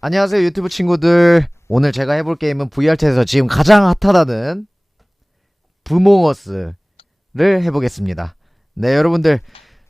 안녕하세요 유튜브 친구들. 오늘 제가 해볼 게임은 VR챗에서 지금 가장 핫하다는 부몽어스를 해보겠습니다. 네 여러분들.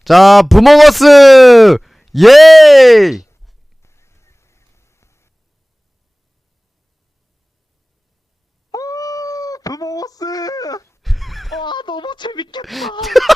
자 부몽어스 예 부모스! 와 너무 재밌겠다.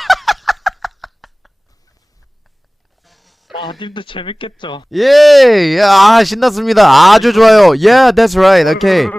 아, 님도 재밌겠죠? 예, 예, 아 신났습니다. 아주 좋아요. Yeah, that's right. Okay.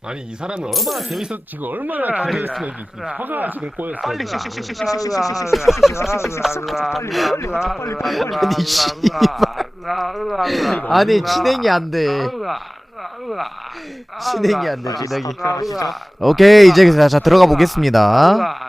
아니 이 사람은 얼마나 재밌어 지금 얼마나 기다렸으면 화가 지금 꼬였어. 빨리 아니 아니 진행이 안 돼. 진행이 안 돼, 진행이. 오케이, 이제 자, 자 들어가 보겠습니다.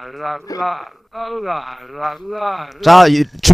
자 이,